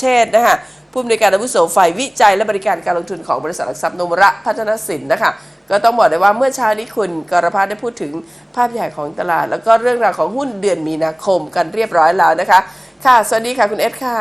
เชษฐ์นะคะผู้อำนวยการอาวุโสฝ่ายวิจัยและบริการการลงทุนของบริษัทหลักทรัพย์โนมระพัฒนสินนะคะก็ต้องบอกเลยว่าเมื่อเช้านี้คุณกรพัฒน์ได้พูดถึงภาพใหญ่ของตลาด แล้วก็เรื่องราวของหุ้นเดือนมีนาคมกันเรียบร้อยแล้วนะคะ ค่ะ สวัสดีค่ะคุณเอสค่ะ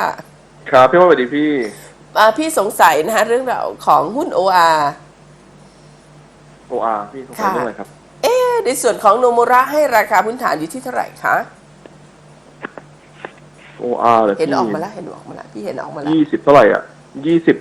ครับพี่ว่าสวัสดีพี่อ่าพี่สงสัยนะคะเรื่องราวของหุ้น OR โออาร์พี่สงสัยค่ะเรื่องอะไรครับ เอ๊ะในส่วนของโนมุระให้ราคาพื้นฐานอยู่ที่เท่าไหร่คะ โออาร์เหรอเห็นพี่ออกมาแล้วเห็นออกมาแล้วพี่เห็นออกมาแล้วยี่สิบเท่าไหร่อะยี่สิบ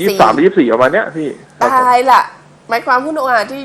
ยี่สามหรือยี่สี่ประมาณเนี้ยพี่ครับผมตายละหมายความหุ้น OR ที่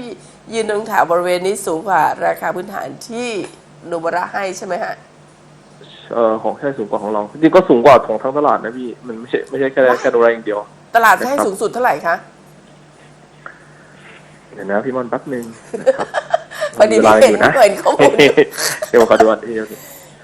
ยืนตรงแถวบริเวณนี้สูงกว่าราคาพื้นฐานที่โนมุระให้ใช่ไหมฮะเอ่อของแค่สูงกว่าของเราจริงๆก็สูงกว่าของทั้งตลาดนะพี่มันไม่ใช่ไม่ใช่แค่แค่โดราอย่างเดียว ตลาดให้สูงสุดเท่าไหร่คะเดี๋ยวนะพี่มอนแป๊บนึงนะครับพอดีมีวลาพี่เห็นอยู่นะเห็นข้อมูลเดี๋ยวขอดูอันนี้เดี๋ยวสิ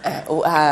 อะ OR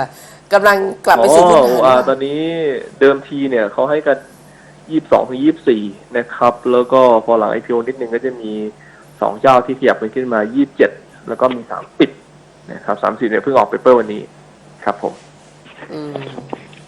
กำลังกลับไปอ๋อสู่พื้นโอฐาอานร์ตอนนี้เดิมทีเนี่ยเขาให้กันยี่สิบสองถึงยี่สิบสี่นะครับ แล้วก็พอหลัง IPO นิดนึงก็จะมีสองเจ้าที่ขยับไปขึ้นมายี่สิบเจ็ดแล้วก็มีสามปิดนะครับสามสิบเนี่ยเพิ่งออกเปเปอร์วันนี้ครับผม อืม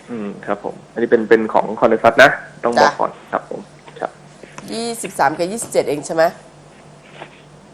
อืมครับผม อันนี้เป็นเป็นของคอนเนซัตนะ ต้องบอกจ้ะ ก่อนครับผมครับยี่สิบสามกับยี่สิบเจ็ดเองใช่ไหม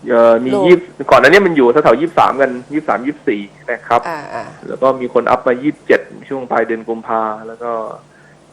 เอ่อมีโล ยี่ก่อนหนั้นเนี่ยมันอยู่แถวๆยี่สามกันยี่สามยี่สี่นะครับ อ่าอ่าแล้วก็มีคนอัพมายี่สิบเจ็ดช่วงปลายเดือนกุมภาแล้วก็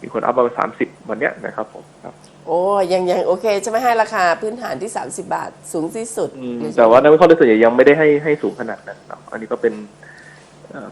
มีคนอัพมาสามสิบวันเนี้ยนะครับผมครับ โอ้ยังยังโอเคจะไม่ให้ราคาพื้นฐานที่ 30 บาทสูงที่สุดอืมในช่งแต่ว่านักวิเคราะห์โดยส่วนใหญ่ยังไม่ได้ให้ให้สูงขนาดนั้นเนาะอันนี้ก็เป็น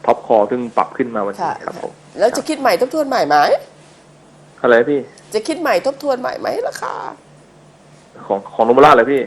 ท็อปคอซึ่งปรับขึ้นมาวันนี้ค่ะครับผมแล้วจะคิดใหม่ทบทวนใหม่ไหมอะไรพี่ จะคิดใหม่ทบทวนใหม่ไหมราคา ของของโนมูล่าเลยพี่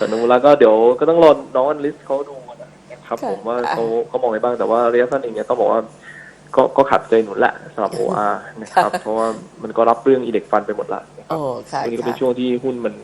ส่วนโนมูล่าก็เดี๋ยวก็ต้องรอน้องอันลิสเขาดูนะครับ ค่ะผมว่าอะ เขาเขามองไงบ้างแต่ว่าระยะสั้นเองเนี่ยต้องบอกว่า ก็ก็ขัดใจหนุนแหละสำหรับ OR นะครับ เพราะว่ามันก็รับเรื่องอีเด็กฟันไปหมดละนะครับ โอ้ค่ะวันนี้ก็เป็นค่ะช่วงที่หุ้นมัน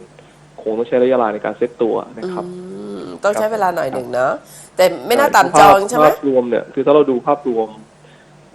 คงต้องใช้ระยะเวลาในการเซ็ตตัวนะครับอืมต้องใช้เวลาหน่อยหนึ่งเนาะแต่ไม่น่าต่ำจองใช่ไหมภาพรวมเนี่ย คือถ้าเราดูภาพรวม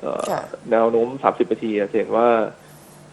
เอ่อค่ะ แนวโน้ม 30 นาทีอะจะเห็นว่า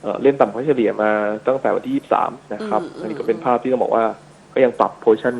เอ่อเล่นต่ำกว่าเฉลี่ยมาตั้งแต่วันที่ 23 นะครับ อืมอันนี้ก็เป็นภาพที่ต้องบอกว่า ก็ยังปรับโพชั่น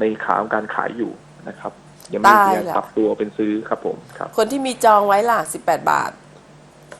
ในขาของการขายอยู่นะครับยังไม่มีการปรับตัวเป็นซื้อครับผมครับ คนที่มีจองไว้ล่ะ18บาท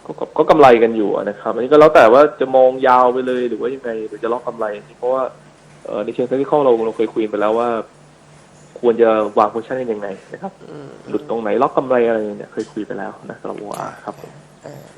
ก็ก็ก็กำไรกันอยู่อะนะครับอันนี้ก็แล้วแต่ว่าจะมองยาวไปเลยหรือว่ายังไงหรือจะล็อกกำไรเพราะว่าเอ่อในเชิงเทคนิคเราเราเคยคุยไปแล้วว่า ควรจะวางโพชั่นกันยังไงนะครับหลุดตรงไหนล็อกกำไรอะไรเนี่ยเคยคุยไปแล้วนะสำหรับ OR ครับผม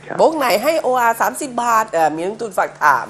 ครับโบกไหนให้ OR 30บาทเออมีนักลงทุนฝากถาม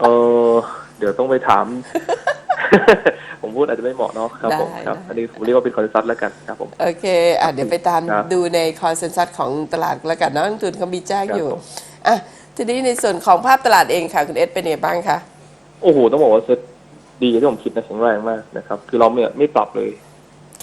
เออเดี๋ยวต้องไปถาม ผมพูดอาจจะไม่เหมาะเนาะครับผมได้ครับ ได้ อันนี้ผมเรียกว่าเป็นคอนซัลท์แล้วกันครับผม โอเคอะเดี๋ยวไปตามครับดูในคอนเซนแซสของตลาดแล้วกันเนาะนักลงทุนเขามีแจ้งครับอยู่ผม อะทีนี้ในส่วนของภาพตลาดเองค่ะ คุณเอสเป็นยังไงบ้างคะ โอ้โหต้องบอกว่าเซ็ตดีที่ผมคิดนะแข็งแรงมากนะครับ คือเราเนี่ยไม่ปรับเลย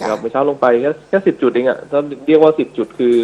นะครับเมื่อเช้าลงไปแค่แค่สิบจุดเองอะถ้าเรียกว่าสิบจุดคือ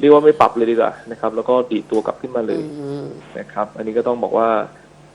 เรียกว่าไม่ปรับเลยดีกว่านะครับ แล้วก็ดีดตัวกลับขึ้นมาเลย อืม นะครับ อันนี้ก็ต้องบอกว่า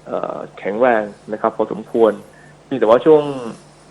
เอ่อแข็งแรงนะครับพอสมควรเพียงแต่ว่าช่วง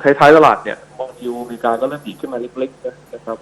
ท้ายๆตลาดเนี่ยมองยูอเมริกาก็เริ่มดีขึ้นมาเล็กๆนะครับ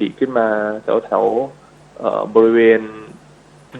ดีขึ้นมาแถวๆบริเวณ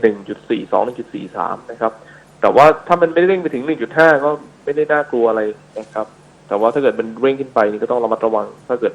1.42 1.43 นะครับ แต่ว่าถ้ามันไม่ได้เร่งไปถึง 1.5 ก็ไม่ได้น่ากลัวอะไรนะครับ แต่ว่าถ้าเกิดมันเร่งขึ้นไปนี่ก็ต้องระมัดระวัง ถ้าเกิด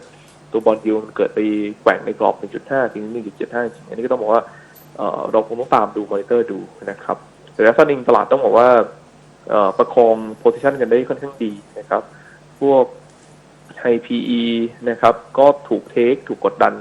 ตัวบอลยูมันเกิดไปแกว่งในกรอบ 1.5 ถึง 1.75 จริงอันนี้ก็ต้องบอกว่าเราคงต้องตามดูมอนิเตอร์ดูนะครับแต่ระยะสั้นเองตลาดต้องบอกว่า ประคองโพซิชันกันได้ค่อนข้างดีนะครับ พวกไฮ PE นะครับ ก็ถูกเทคถูกกดดัน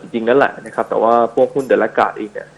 จริงๆนั่นแหละนะครับ แต่ว่าพวกหุ้นเดลกาดเองเนี่ย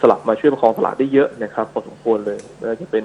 สลับมาช่วยประคองตลาดได้เยอะนะครับพอสมควรเลยไม่ว่าจะเป็น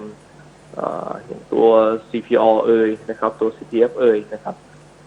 อย่างตัว CPO เอ่ยนะครับ ตัว CPF เอ่ยนะครับ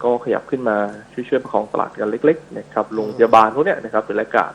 ก็ขยับขึ้นมาช่วยช่วยประคองตลาดกันเล็ก ๆ นะครับโรงพยาบาลพวกเนี้ยนะครับเป็นรายการ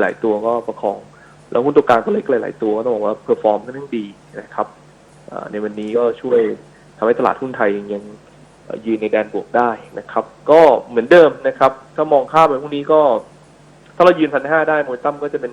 หลายตัวก็ประคอง แล้วหุ้นตัวกลางก็เล็กหลายๆตัวก็ต้องบอกว่าเพอร์ฟอร์มค่อนข้างดีนะครับ ในวันนี้ก็ช่วยทำให้ตลาดหุ้นไทยยังยังยืนในแดนบวกได้นะครับ ก็เหมือนเดิมนะครับ ถ้ามองข้ามไปพวกนี้ก็ ถ้าเรายืนพันห้าได้โมเมนตัมก็จะเป็น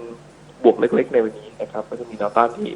บวกเล็กๆในวันนี้นะครับ ก็จะมีแนวต้านที่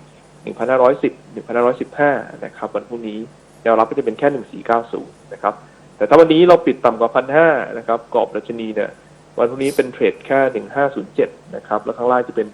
หนึ่งพันห้าร้อยสิบหนึ่งพันห้าร้อยสิบห้านะครับ วันพรุ่งนี้แนวรับก็จะเป็นแค่หนึ่งสี่เก้าศูนย์นะครับ แต่ถ้าวันนี้เราปิดต่ำกว่าพันห้านะครับกรอบดัชนีเนี่ย วันพรุ่งนี้เป็นเทรดแค่หนึ่งห้าศูนย์เจ็ดนะครับ แล้วข้างล่างจะเป็น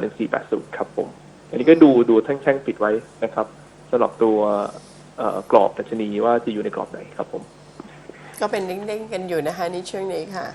หนึ่งสี่แปดศูนย์ครับผม อันนี้ก็ดูดูแท่งปิดไว้นะครับ สำหรับตัวเอ่อกรอบดัชนีว่าจะอยู่ในกรอบไหนครับผม ก็เป็นเด้งๆกันอยู่นะคะในช่วงนี้ค่ะ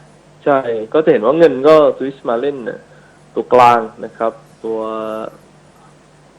ใช่ก็จะเห็นว่าเงินก็สวิสมาเล่นน่ะตัวกลางนะครับ ตัว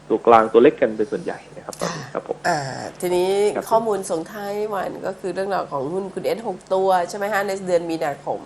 ตัวกลางตัวเล็กกันเป็นส่วนใหญ่นะครับตอนนี้ครับผมอ่าทีนี้ครับข้อมูลส่งท้ายวันก็คือเรื่องราวของหุ้นคุณเอสหกตัวใช่ไหมฮะในเดือนมีนาคม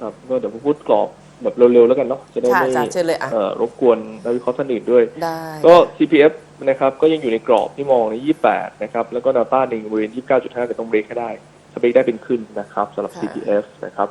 ครับก็เดี๋ยวผมพูดกรอบแบบเร็วๆแล้วกันเนาะจะได้ค่ะไม่อาจารย์เชิญเลยอะเอ่อรบกวนนักวิเคราะห์ท่านอื่นด้วยได้ก็ CPF นะครับก็ยังอยู่ในกรอบที่มองใน 28 นะครับแล้วก็แนวต้านในบริเวณ 29.5แต่ต้องเบรกให้ได้ถ้าเบรกได้เป็นขึ้นนะครับสำหรับ CPF นะครับ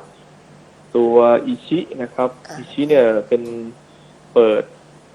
ตัวอิชินะครับอิชิเนี่ยเป็นเปิด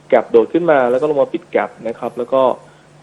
แกลบโดดขึ้นมาแล้วก็ลงมาปิดแกลบนะครับ แล้วก็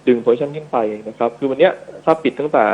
ดึงโพซิชันขึ้นไปนะครับ คือวันเนี้ยถ้าปิดตั้งแต่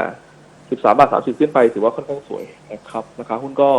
13 บาท 30 ขึ้นไป ถือว่าค่อนข้างสวยนะครับราคาหุ้นก็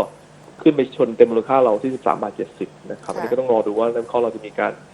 ขึ้นไปชนเต็มมูลค่าเราที่ 13 บาท 70 นะครับอันนี้ก็ต้องรอดูว่าเริ่มเข้าเราจะมีการเอ่อ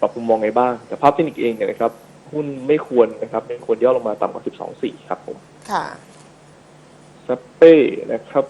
ปรับมุมมองไงบ้าง แต่ภาพเทคนิคเองเนี่ยนะครับหุ้นไม่ควรนะครับไม่ควรย่อลงมาต่ำกว่า 12.4 ครับผมค่ะซัปเป้นะครับ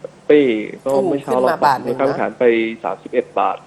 ซัปเป้ก็โอ้ไม่เช้าขึ้นเรามาปรับาบทหนึ่มูลงค่านะฐานไป 31 บาท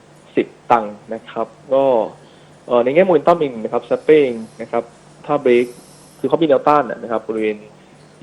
10 ตังค์นะครับ ก็เอ่อในแง่โมเมนตัมเองนะครับซัปเป้เองนะครับ ถ้าเบรกคือเขามีแนวต้านนะครับบริเวณ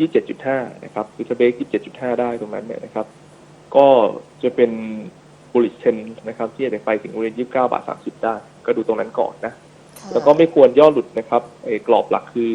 27.5 นะครับคือถ้าเบรก 27.5 ได้ตรงนั้นเนี่ยนะครับ ก็จะเป็น บุลิชเชนนะครับที่จะไปถึงบริเวณ29 บาท 30 ได้ ก็ดูตรงนั้นก่อนนะค่ะแล้วก็ไม่ควรย่อหลุดนะครับไอ้กรอบหลักคือ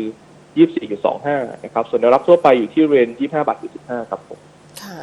24.25 นะครับ ส่วนแนวรับทั่วไปอยู่ที่เรน25 บาท45ครับผมค่ะ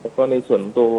แล้วก็ในส่วนตัว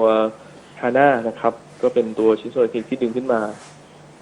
ฮาน่านะครับ ก็เป็นตัวชิ้นส่วนเทคนิคที่ดึงขึ้นมา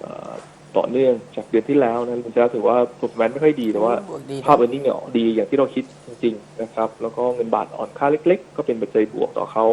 เอ่อต่อเนื่องจากเดือนที่แล้วนะคุณจะถือว่า performance ไม่ค่อยดีแต่ว่าบวกดีนะภาพเออร์เน็งเนี่ยดีอย่างที่เราคิดจริงๆนะครับ แล้วก็เงินบาทอ่อนค่าเล็ก ๆ ก็เป็นปัจจัยบวกต่อเขา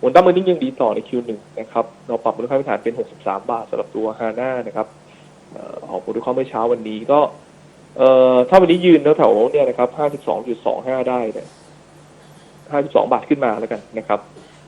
ผลตั้มเออร์เน็งยังดีต่อใน Q1 นะครับ เราปรับมูลค่าพื้นฐานเป็น 63 บาทสำหรับตัวฮาน่านะครับเอ่อออกผลวิเคราะห์เมื่อเช้าวันนี้ก็เอ่อถ้าวันนี้ยืนแถวๆเนี่ยนะครับ 52.25 ได้เนี่ย52 บาทขึ้นมาแล้วกันนะครับ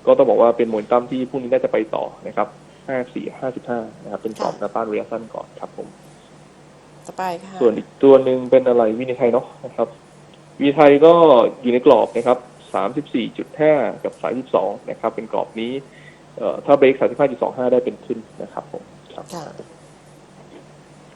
ก็ต้องบอกว่าเป็นโมเมนตัมที่พรุ่งนี้น่าจะไปต่อนะครับ 54 55 นะครับ เป็นกรอบแนวต้านระยะสั้นก่อนครับผมต่อไปค่ะส่วนอีกตัวหนึ่งเป็นอะไรวินิไทยเนาะนะครับวีไทยก็อยู่ในกรอบนะครับ 34.5 กับ 32 นะครับ เป็นกรอบนี้เอ่อถ้าเบรก 35.25 ได้เป็นขึ้นนะครับผมครับค่ะ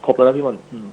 ครบแล้วนะพี่มอนอืม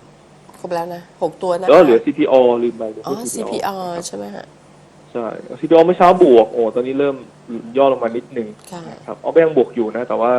ครบแล้วนะหกตัวนะแล้วเหลือ CPO ลืมไปเดี๋ยวอ๋อพูด CPR ใช่ไหมฮะใช่ CPO เมื่อเช้าบวก โอ้ตอนนี้เริ่มย่อลงมานิดนึงค่ะนะครับเอาไปยังบวกอยู่นะ แต่ว่า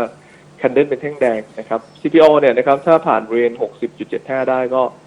แคนเดลเป็นแท่งแดงนะครับ CPO เนี่ยนะครับ ถ้าผ่านบริเวณ60.75 ได้ก็เอ่อ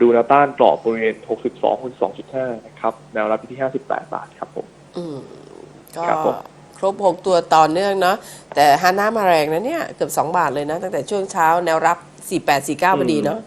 ดูแนวต้านกรอบบริเวณ 62 62.5 นะครับ แนวรับอยู่ที่ 58 บาทครับผม อืม ก็ครับผมครบหกตัวต่อเนื่องเนาะ แต่ฮาน่ามาแรงนะเนี่ย เกือบ 2 บาทเลยนะ ตั้งแต่ช่วงเช้าแนวรับ 4849พอดีเนาะ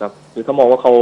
ครับหรือถ้ามองว่าเขา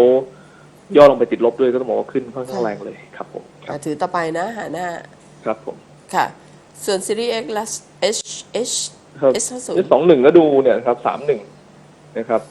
ย่อลงไปติดลบด้วยก็ต้องมองว่าขึ้นค่อนข้างค่ะแรงเลยครับผมครับอะถือต่อไปนะฮาน่า ครับผม ค่ะ ส่วนซีรีส์ X และ H H ครับ S ห้าศูนเอย์สองหนึ่งก็ดูเนี่ยนะครับสามหนึ่งนะครับ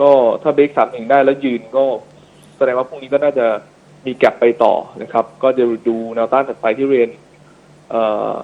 ก็ถ้าเบรกสามหนึ่งได้แล้วยืนก็แสดงว่าพรุ่งนี้ก็น่าจะมีแก็บไปต่อนะครับ ก็จะดูแนวต้านถัดไปที่เรียนเอ่อ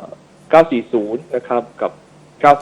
940 นะครับ กับ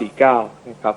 949 นะครับ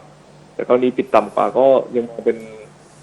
แต่กรณีปิดต่ำกว่าก็ยังมองเป็น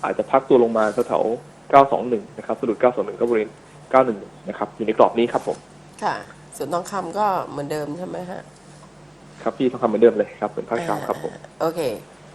อาจจะพักตัวลงมาแถวๆ921 นะครับสะดุด 921 ก็บริเวณ 911 นะครับ อยู่ในกรอบนี้ครับผม ค่ะ ส่วนทองคำก็เหมือนเดิมใช่ไหมฮะ ครับพี่ทองคำเหมือนเดิมเลยครับเหมือนภาคเช้าครับผม โอเค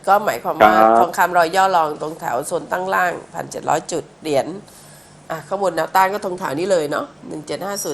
ก็หมายความว่าครับ ทองคำรอยย่อรองตรงแถวโซนตั้งล่าง 1,700 จุดเหรียญอะข้างบนแนวต้านก็ตรงแถวนี้เลยเนาะ1750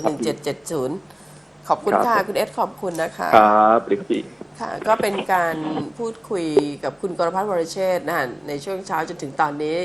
1770 ขอบคุณค่ะ คุณเอสขอบคุณนะคะ ครับสวัสดีครับพี่ ค่ะก็เป็นการพูดคุยกับคุณกรพัฒน์วรเชษฐ์นะในช่วงเช้าจนถึงตอนนี้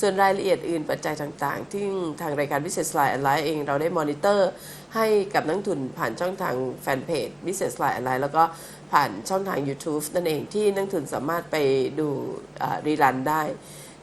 ส่วนรายละเอียดอื่นปัจจัยต่างๆ ที่ทางรายการ Business Line ออนไลน์เองเราได้มอนิเตอร์ให้กับนักทุนผ่านช่องทางแฟนเพจ Business Line ออนไลน์แล้วก็ ผ่านช่องทาง YouTube นั่นเองที่นักทุนสามารถไปดูรีรันได้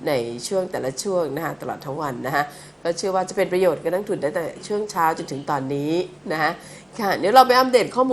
ในช่วงแต่ละช่วงนะฮะตลอดทั้งวันนะฮะก็เชื่อว่าจะเป็นประโยชน์กับนักทุนได้แต่ช่วงเช้าจนถึงตอนนี้นะฮะค่ะเดี๋ยวเราไปอัปเดตข้อมูล